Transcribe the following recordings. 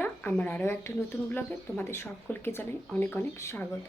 বন্ধুরা, আমার আরও একটা নতুন ব্লগে তোমাদের সকলকে জানাই অনেক অনেক স্বাগত।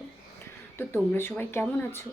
তো তোমরা সবাই কেমন আছো?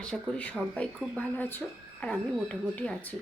আশা করি সবাই খুব ভালো আছো, আর আমি মোটামুটি আছি।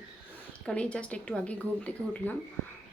কারণ এই জাস্ট একটু আগে ঘুম থেকে উঠলাম,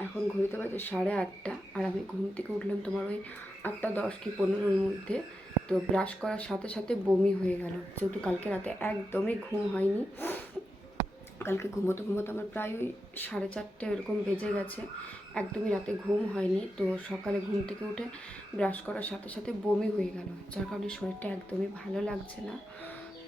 এখন ঘুমিতে বাজে সাড়ে আটটা, আর আমি ঘুম থেকে উঠলাম তোমার ওই আটটা দশ কি পনেরোর মধ্যে। তো ব্রাশ করার সাথে সাথে বমি হয়ে গেল, যেহেতু কালকে রাতে একদমই ঘুম হয়নি। কালকে ঘুমোতে ঘুমোতে আমার প্রায় ওই সাড়ে চারটে এরকম বেজে গেছে। একদমই রাতে ঘুম হয়নি, তো সকালে ঘুম থেকে উঠে ব্রাশ করার সাথে সাথে বমি হয়ে গেল, যার কারণে শরীরটা একদমই ভালো লাগছে না।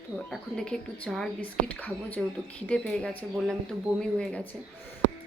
তো এখন দেখে একটু চা আর বিস্কিট খাব, যেহেতু খিদে পেয়ে গেছে, বললাম তো বমি হয়ে গেছে।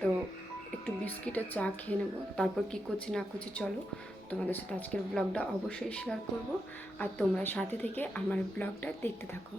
তো একটু বিস্কিট আর চা খেয়ে নেব, তারপর কি করছি না করছি চলো তোমাদের সাথে আজকের ব্লগটা অবশ্যই শেয়ার করব। আর তোমরা সাথে থেকে আমার ব্লগটা দেখতে থাকো।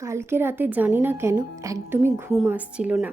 কালকে রাতে জানি না কেন একদমই ঘুম আসছিল না।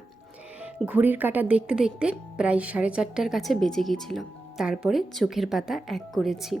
ঘড়ির কাঁটা দেখতে দেখতে প্রায় সাড়ে চারটার কাছে বেজে গিয়েছিল। তারপরে চোখের পাতা এক করেছি।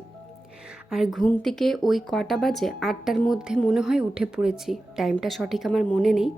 আর ঘুম থেকে ওই কটা বাজে আটটার মধ্যে মনে হয় উঠে পড়েছি। টাইমটা সঠিক আমার মনে নেই।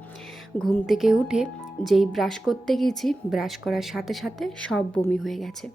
ঘুম থেকে উঠে যেই ব্রাশ করতে গেছি ব্রাশ করার সাথে সাথে সব বমি হয়ে গেছে।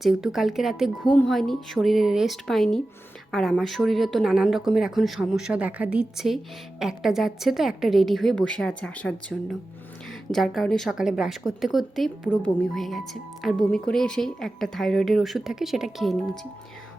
যেহেতু কালকে রাতে ঘুম হয়নি, শরীরে রেস্ট পাইনি আর আমার শরীরে তো নানান রকমের এখন সমস্যা দেখা দিচ্ছেই একটা যাচ্ছে তো একটা রেডি হয়ে বসে আছে আসার জন্য। যার কারণে সকালে ব্রাশ করতে করতেই পুরো বমি হয়ে গেছে। আর বমি করে এসেই একটা থাইরয়েডের ওষুধ থাকে সেটা খেয়ে নিয়েছি।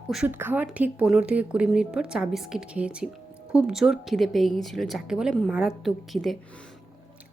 ওষুধ খাওয়ার ঠিক পনেরো থেকে কুড়ি মিনিট পর চা বিস্কিট খেয়েছি। খুব জোর খিদে পেয়ে গিয়েছিল, যাকে বলে মারাত্মক খিদে।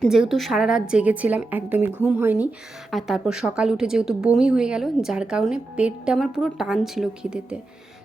যেহেতু সারা রাত জেগেছিলাম, একদমই ঘুম হয়নি। আর তারপর সকাল উঠে যেহেতু বমি হয়ে গেল, যার কারণে পেটটা আমার পুরো টান ছিল খিদেতে।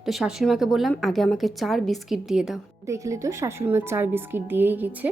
তো শাশুড়িমাকে বললাম, আগে আমাকে চার বিস্কিট দিয়ে দাও। দেখলে তো শাশুড়িমা চার বিস্কিট দিয়েই গেছে।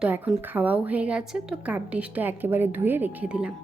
তো এখন খাওয়াও হয়ে গেছে। তো কাপ ডিশটা একেবারে ধুয়ে রেখে দিলাম।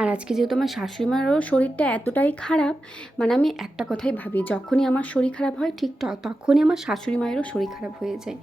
আর আজকে যেহেতু আমার শাশুড়ি শাশুড়িমারও শরীরটা এতটাই খারাপ মানে আমি একটা কথাই ভাবি, যখনই আমার শরীর খারাপ হয় ঠিক তখনই আমার শাশুড়ি মায়েরও শরীর খারাপ হয়ে যায়।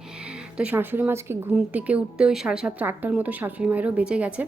তো শাশুড়ি মা আজকে ঘুম থেকে উঠতে ওই সাড়ে সাতটা, আটটার মতো শাশুড়ি মায়েরও বেঁচে গেছে,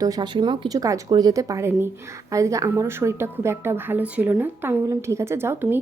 তো শাশুড়ি মাও কিছু কাজ করে যেতে পারেনি। আর এদিকে আমারও শরীরটা খুব একটা ভালো ছিল না, তো আমি বললাম, ঠিক আছে, যাও তুমি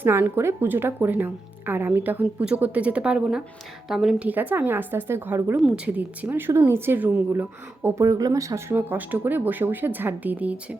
স্নান করে পুজোটা করে নাও। আর আমি তো এখন পুজো করতে যেতে পারব না। তো আমি বললাম, ঠিক আছে, আমি আস্তে আস্তে ঘরগুলো মুছে দিচ্ছি। মানে শুধু নিচের রুমগুলো ওপরেরগুলো আমার শাশুড়িমা কষ্ট করে বসে বসে ঝাড় দিয়ে দিয়েছে।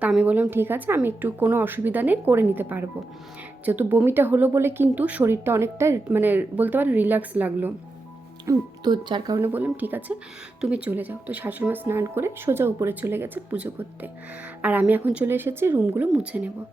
তা আমি বললাম, ঠিক আছে, আমি একটু কোনো অসুবিধা নেই, করে নিতে পারব। যেহেতু বমিটা হলো বলে কিন্তু শরীরটা অনেকটা মানে বলতে পারো রিল্যাক্স লাগল। তো যার কারণে বললাম, ঠিক আছে, তুমি চলে যাও। তো শাশুড়িমা স্নান করে সোজা উপরে চলে গেছে পুজো করতে। আর আমি এখন চলে এসেছি রুমগুলো মুছে নেব।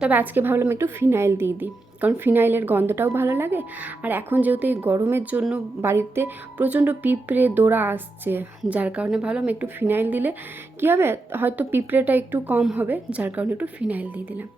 তবে আজকে ভাবলাম একটু ফিনাইল দিয়ে দিই। কারণ ফিনাইলের গন্ধটাও ভালো লাগে। আর এখন যেহেতু এই গরমের জন্য বাড়িতে প্রচণ্ড পিঁপড়ে দোড়া আসছে, যার কারণে ভাবলাম একটু ফিনাইল দিলে কী হবে? হয়তো পিঁপড়েটা একটু কম হবে, যার কারণে একটু ফিনাইল দিয়ে দিলাম।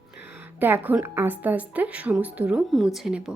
তো এখন আস্তে আস্তে সমস্ত রুম মুছে নেব।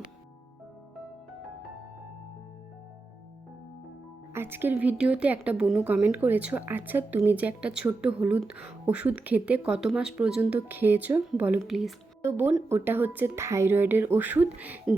আজকের ভিডিওতে একটা বনু কমেন্ট করেছ আচ্ছা তুমি যে একটা ছোট্ট হলুদ ওষুধ খেতে কত মাস পর্যন্ত খেয়েছো? বলো প্লিজ তো বোন, ওটা হচ্ছে থাইরয়েডের ওষুধ।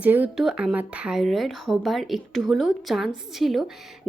যেহেতু আমার থাইরয়েড হবার একটু হলেও চান্স ছিল,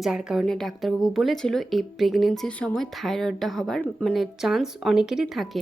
যার কারণে ডাক্তারবাবু বলেছিল এই প্রেগনেন্সির সময় থাইরয়েডটা হবার মানে চান্স অনেকেরই থাকে।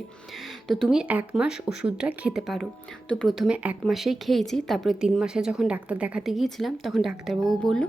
তো তুমি এক মাস ওষুধটা খেতে পারো। তো প্রথমে এক মাসেই খেয়েছি, তারপরে তিন মাসে যখন ডাক্তার দেখাতে গিয়েছিলাম, তখন ডাক্তারবাবু বলল,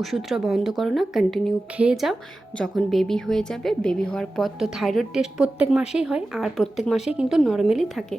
ওষুধটা বন্ধ করো না কন্টিনিউ খেয়ে যাও। যখন বেবি হয়ে যাবে বেবি হওয়ার পর তো থাইরয়েড টেস্ট প্রত্যেক মাসেই হয়, আর প্রত্যেক মাসেই কিন্তু নর্মালি থাকে।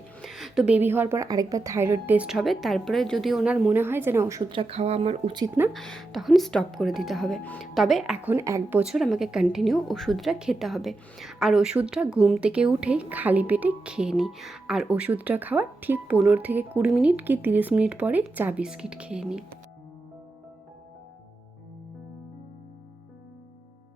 তো বেবি হওয়ার পর আরেকবার থাইরয়েড টেস্ট হবে। তারপরে যদি ওনার মনে হয় যে না, ওষুধটা খাওয়া আমার উচিত না, তখন স্টপ করে দিতে হবে। তবে এখন এক বছর আমাকে কন্টিনিউ ওষুধটা খেতে হবে। আর ওষুধটা ঘুম থেকে উঠেই খালি পেটে খেয়ে নিই। আর ওষুধটা খাওয়ার ঠিক পনেরো থেকে কুড়ি মিনিট কি তিরিশ মিনিট পরে চা বিস্কিট খেয়ে নিই।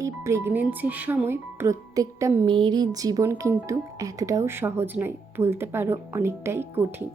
এই প্রেগনেন্সির সময় প্রত্যেকটা মেয়েরই জীবন কিন্তু এতটাও সহজ নয়, বলতে পারো অনেকটাই কঠিন।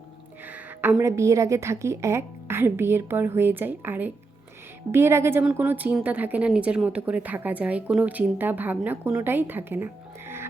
আমরা বিয়ের আগে থাকি এক, আর বিয়ের পর হয়ে যায় আরেক। বিয়ের আগে যেমন কোনো চিন্তা থাকে না, নিজের মতো করে থাকা যায়, কোনো চিন্তা, ভাবনা কোনোটাই থাকে না।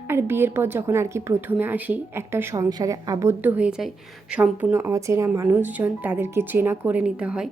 আর বিয়ের পর যখন আর কি প্রথমে আসি, একটা সংসারে আবদ্ধ হয়ে যায় সম্পূর্ণ অচেনা মানুষজন তাদেরকে চেনা করে নিতে হয়।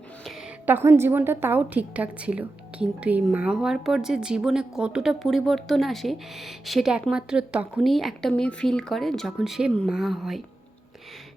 তখন জীবনটা তাও ঠিকঠাক ছিল। কিন্তু এই মা হওয়ার পর যে জীবনে কতটা পরিবর্তন আসে, সেটা একমাত্র তখনই একটা মেয়ে ফিল করে যখন সে মা হয়।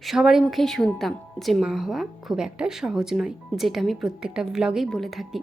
সবারই মুখেই শুনতাম যে মা হওয়া খুব একটা সহজ নয়, যেটা আমি প্রত্যেকটা ব্লগেই বলে থাকি।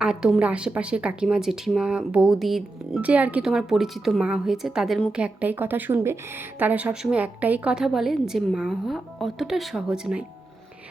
আর তোমরা আশেপাশে কাকিমা, জেঠিমা, বৌদি, যে আর কি তোমার পরিচিত মা হয়েছে, তাদের মুখে একটাই কথা শুনবে। তারা সবসময় একটাই কথা বলে যে মা হওয়া অতটা সহজ নয়।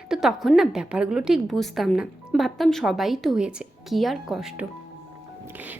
তো তখন না ব্যাপারগুলো ঠিক বুঝতাম না। ভাবতাম সবাই তো হয়েছে, কী আর কষ্ট।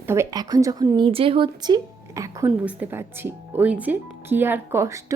তবে এখন যখন নিজে হচ্ছি, এখন বুঝতে পারছি ওই যে কী আর কষ্ট।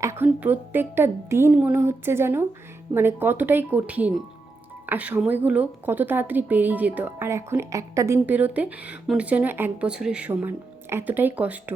এখন প্রত্যেকটা দিন মনে হচ্ছে যেন মানে কতটাই কঠিন। আর সময়গুলো কত তাড়াতাড়ি পেরিয়ে যেত। আর এখন একটা দিন পেরোতে মনে হচ্ছে যেন এক বছরের সমান। এতটাই কষ্ট।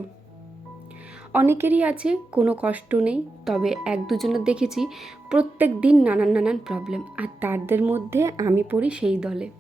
অনেকেরই আছে, কোনো কষ্ট নেই, তবে এক দুজনের দেখেছি প্রত্যেক দিন নানান নানান প্রবলেম আর তাদের মধ্যে আমি পড়ি সেই দলে।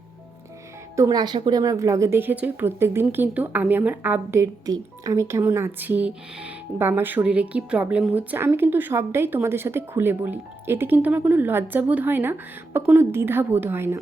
তোমরা আশা করি আমার ব্লগে দেখেছোই প্রত্যেক দিন কিন্তু আমি আমার আপডেট দিই। আমি কেমন আছি বা আমার শরীরে কি প্রবলেম হচ্ছে, আমি কিন্তু সবটাই তোমাদের সাথে খুলে বলি। এতে কিন্তু আমার কোনো লজ্জাবোধ হয় না বা কোনো দ্বিধাবোধ হয় না।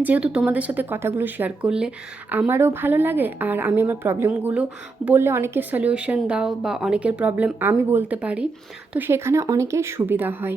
যেহেতু তোমাদের সাথে কথাগুলো শেয়ার করলে আমারও ভালো লাগে, আর আমি আমার প্রবলেমগুলো বললে অনেকের সলিউশন দাও বা অনেকের প্রবলেম আমি বলতে পারি, তো সেখানে অনেকের সুবিধা হয়।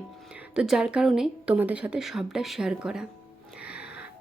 তো যার কারণে তোমাদের সাথে সবটা শেয়ার করা।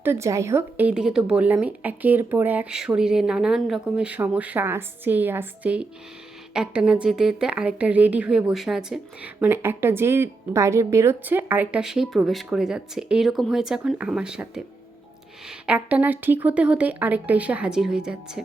তো যাই হোক এই দিকে তো বললামই, একের পর এক শরীরে নানান রকমের সমস্যা আসছেই আসছেই। একটা না যেতে যেতে আরেকটা রেডি হয়ে বসে আছে মানে একটা যেই বাইরে বেরোচ্ছে, আরেকটা সেই প্রবেশ করে যাচ্ছে। এই রকম হয়েছে এখন আমার সাথে। একটা না ঠিক হতে হতে আরেকটা এসে হাজির হয়ে যাচ্ছে।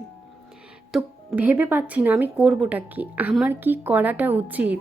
তো ভেবে পাচ্ছি না আমি করবোটা কি? আমার কি করাটা উচিত?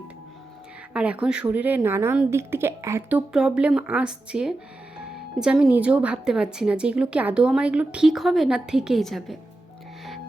আর এখন শরীরে নানান দিক থেকে এত প্রবলেম আসছে যে আমি নিজেও ভাবতে পারছি না যে এগুলো কি আদৌ আমার এগুলো ঠিক হবে না থেকেই যাবে।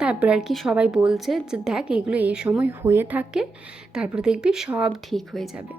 তারপর আর কি সবাই বলছে যে দেখ এগুলো এই সময় হয়ে থাকে, তারপর দেখবি সব ঠিক হয়ে যাবে।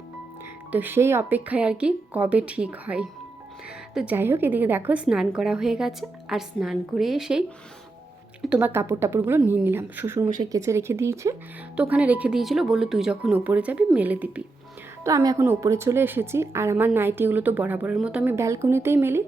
তো সেই অপেক্ষায় আর কি কবে ঠিক হয়? তো যাই হোক, এদিকে দেখো স্নান করা হয়ে গেছে। আর স্নান করে এসেই তোমার কাপড় টাপড়গুলো নিয়ে নিলাম। শ্বশুরমশাই কেচে রেখে দিয়েছে। তো ওখানে রেখে দিয়েছিল, বলল, তুই যখন ওপরে যাবি, মেলে দিবি। তো আমি এখন ওপরে চলে এসেছি। আর আমার নাইটিগুলো তো বরাবরের মতো আমি ব্যালকনিতেই মেলি।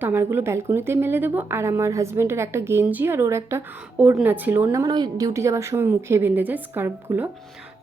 তো আমারগুলো ব্যালকনিতেই মেলে দেবো। আর আমার হাজব্যান্ডের একটা গেঞ্জি আর ওর একটা ওড়না ছিল। ওড়না মানে ওই ডিউটি যাওয়ার সময় মুখে বেঁধে যায় স্কার্ফগুলো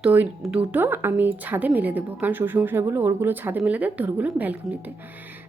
তো ওই দুটো আমি ছাদে মেলে দেবো। কারণ শ্বশুরমশাই বলল, ওরগুলো ছাদে মেলে দেয় তোরগুলো ব্যালকনিতে।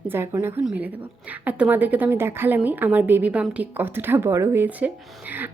যার কারণে এখন মেলে দেবো। আর তোমাদেরকে তো আমি দেখালামই, আমার বেবি বাম ঠিক কতটা বড় হয়েছে।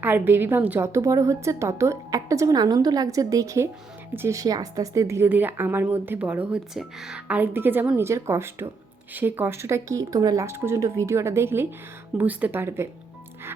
আর বেবি বাম যত বড় হচ্ছে, তত একটা যেমন আনন্দ লাগছে দেখে যে সে আস্তে আস্তে ধীরে ধীরে আমার মধ্যে বড় হচ্ছে। আরেকদিকে যেমন নিজের কষ্ট, সেই কষ্টটা কি তোমরা লাস্ট পর্যন্ত ভিডিওটা দেখলেই বুঝতে পারবে।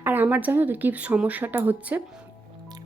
আর আমার জানো তো কী সমস্যাটা হচ্ছে?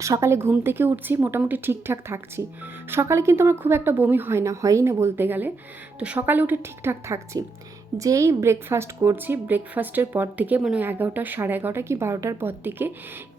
সকালে ঘুম থেকে উঠছি, মোটামুটি ঠিকঠাক থাকছি। সকালে কিন্তু আমার খুব একটা বমি হয় না, হয়ই না বলতে গেলে। তো সকালে উঠে ঠিকঠাক থাকছি। যেই ব্রেকফাস্ট করছি ব্রেকফাস্টের পর থেকে মানে এগারোটা, সাড়ে এগারোটা কি বারোটার পর থেকে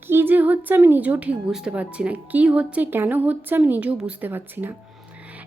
কী যে হচ্ছে আমি নিজেও ঠিক বুঝতে পারছি না। কি হচ্ছে, কেন হচ্ছে আমি নিজেও বুঝতে পারছি না।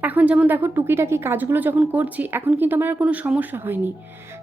এখন যেমন দেখো টুকিটাকি কাজগুলো যখন করছি, এখন কিন্তু আমার আর কোনো সমস্যা হয়নি।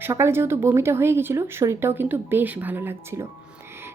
সকালে যেহেতু বমিটা হয়ে গেছিল, শরীরটাও কিন্তু বেশ ভালো লাগছিল।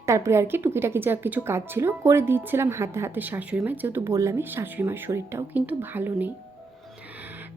তারপরে আর কি টুকিটাকি যা কিছু কাজ ছিল, করে দিচ্ছিলাম হাতে হাতে শাশুড়ি মায়ের। যেহেতু বললামই শাশুড়ি মার শরীরটাও কিন্তু ভালো নেই।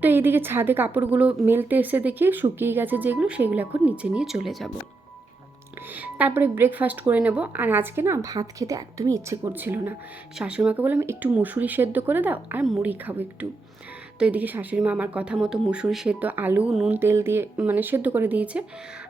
তো এইদিকে ছাদে কাপড়গুলো মেলতে এসে দেখি শুকিয়ে গেছে যেগুলো, সেগুলো এখন নিচে নিয়ে চলে যাব। তারপরে ব্রেকফাস্ট করে নেব। আর আজকে না ভাত খেতে একদমই ইচ্ছে করছিল না। শাশুড়িমাকে বললাম, একটু মুসুরি সেদ্ধ করে দাও আর মুড়ি খাব একটু। তো এদিকে শাশুড়ি মা আমার কথা মতো মুসুরি সেদ্ধ, আলু, নুন, তেল দিয়ে মানে সেদ্ধ করে দিয়েছে।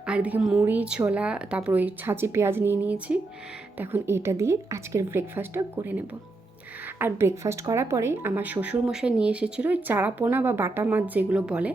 আর এদিকে মুড়ি, ছোলা, তারপর ওই ছাঁচি পেঁয়াজ নিয়ে নিয়েছি। তখন এটা দিয়ে আজকের ব্রেকফাস্টটা করে নেব। আর ব্রেকফাস্ট করার পরে আমার শ্বশুর মশাই নিয়ে এসেছিল ওই চারাপোনা বা বাটা মাছ যেগুলো বলে।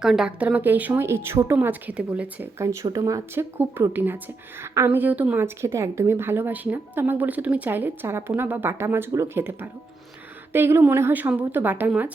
কারণ ডাক্তার আমাকে এই সময় এই ছোটো মাছ খেতে বলেছে, কারণ ছোটো মাছে খুব প্রোটিন আছে। আমি যেহেতু মাছ খেতে একদমই ভালোবাসি না, তো আমাকে বলেছে তুমি চাইলে চারাপোনা বা বাটা মাছগুলো খেতে পারো। তো এইগুলো মনে হয় সম্ভবত বাটা মাছ।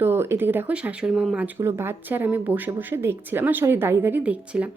তো এদিকে দেখো শাশুড়ি মা মাছগুলো বাচ্চা আর আমি বসে বসে দেখছিলাম আর সরি দাঁড়িয়ে দাঁড়িয়ে দেখছিলাম।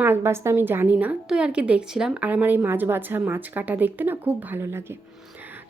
মাছ বাছতে আমি জানি না, তো আর কি দেখছিলাম। আর আমার এই মাছ বাছা, মাছ কাটা দেখতে না খুব ভালো লাগে।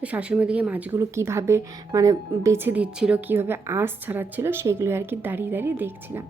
তো শাশুড়ি দিকে মাছগুলো কীভাবে মানে বেছে দিচ্ছিল, কীভাবে আঁশ ছাড়াচ্ছিল, সেগুলো আর কি দাঁড়িয়ে দাঁড়িয়ে দেখছিলাম।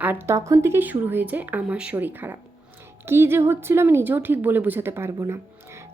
আর তখন থেকেই শুরু হয়ে যায় আমার শরীর খারাপ। কী যে হচ্ছিল আমি নিজেও ঠিক বলে বোঝাতে পারব না।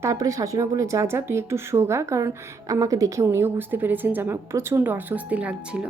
তারপরে শাশুড়া বলে যা যা, তুই একটু শোগা কারণ আমাকে দেখে উনিও বুঝতে পেরেছেন যে আমার প্রচণ্ড অস্বস্তি লাগছিল।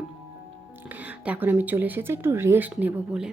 তো এখন আমি চলে এসেছি, একটু রেস্ট নেব বলে।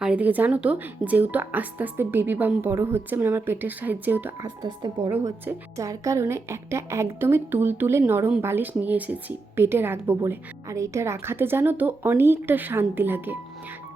আর এদিকে জানো তো, যেহেতু আস্তে আস্তে বেবি বাম বড় হচ্ছে মানে আমার পেটের সাইজ যেহেতু আস্তে আস্তে বড় হচ্ছে, যার কারণে একটা একদমই তুলতুলে নরম বালিশ নিয়ে এসেছি, পেটে রাখব বলে। আর এটা রাখাতে জানো তো অনেকটা শান্তি লাগে।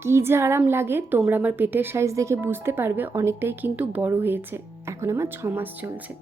কী যে আরাম লাগে, তোমরা আমার পেটের সাইজ দেখে বুঝতে পারবে, অনেকটাই কিন্তু বড় হয়েছে। এখন আমার ছ মাস চলছে।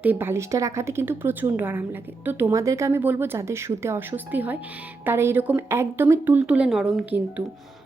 তো এই বালিশটা রাখাতে কিন্তু প্রচণ্ড আরাম লাগে। তো তোমাদেরকে আমি বলব, যাদের শুতে অস্বস্তি হয়, তারা এইরকম একদমই তুলতুলে নরম কিন্তু।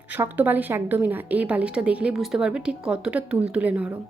শক্ত বালিশ একদমই না। এই বালিশটা দেখলেই বুঝতে পারবে ঠিক কতটা তুলতুলে নরম।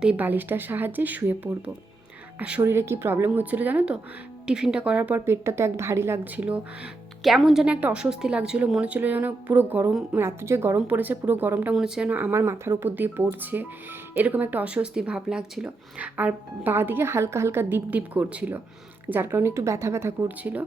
তো এই বালিশটার সাহায্যে শুয়ে পড়ব। আর শরীরে কি প্রবলেম হচ্ছিল জানো তো? টিফিনটা করার পর পেটটা তো এক ভারী লাগছিল। কেমন যেন একটা অস্বস্তি লাগছিল। মনে হচ্ছিল যেন পুরো গরম, রাত্রে যে গরম পড়েছে, পুরো গরমটা মনে হচ্ছে যেন আমার মাথার উপর দিয়ে পড়ছে। এরকম একটা অস্বস্তি ভাব লাগছিল। আর বাঁ দিকে হালকা হালকা দীপ দীপ করছিল। যার কারণে একটু ব্যথা ব্যথা করছিল।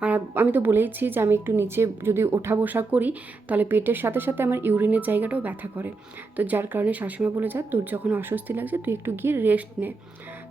আর আমি তো বলেইছি যে আমি একটু নিচে যদি ওঠা বসা করি, তাহলে পেটের সাথে সাথে আমার ইউরিনের জায়গাটাও ব্যথা করে। তো যার কারণে শাশুমা বলে, যা, তোর যখন অস্বস্তি লাগছে, তুই একটু গিয়ে রেস্ট নে।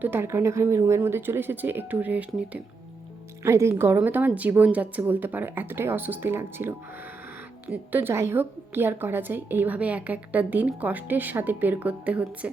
তো তার কারণে এখন আমি রুমের মধ্যে চলে এসেছি একটু রেস্ট নিতে। আর এদিকে গরমে তো আমার জীবন যাচ্ছে বলতে পারো, এতটাই অস্বস্তি লাগছিল। তো যাই হোক, কী আর করা যায়? এইভাবে এক একটা দিন কষ্টের সাথে পের করতে হচ্ছে।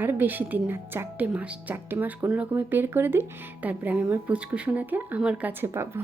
আর বেশি দিন না, চারটে মাস চারটে মাস কোনো রকমে পের করে দিই, তারপরে আমি আমার পুচকুসোনাকে আমার কাছে পাবো।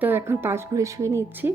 তো এখন পাশ ঘুরে শুয়ে নিচ্ছি।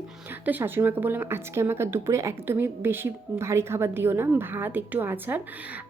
তো শাশুড়িমাকে বললাম, আজকে আমাকে দুপুরে একদমই বেশি ভারী খাবার দিও না, ভাত, একটু আচার,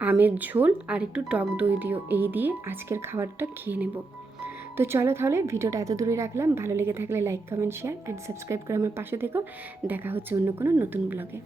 আমের ঝোল আর একটু টক দই দিও। এই দিয়ে আজকের খাবারটা খেয়ে নেব। তো চলো তাহলে ভিডিওটা এত দূরে রাখলাম। ভালো লেগে থাকলে like comment share and subscribe করে আমার পাশে থেকো। দেখা হচ্ছে অন্য কোনো নতুন ব্লগে